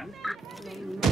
yan.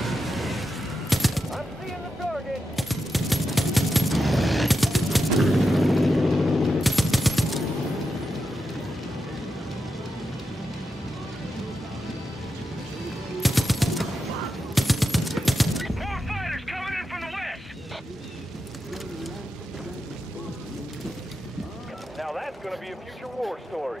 Gonna be a future war story.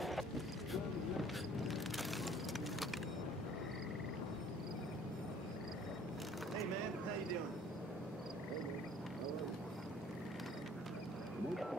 Hey man, how you doing?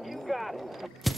You got it.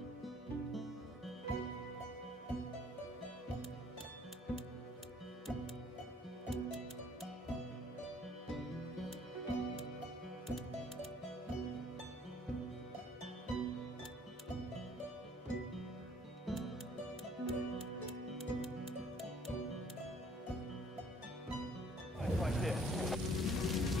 like this.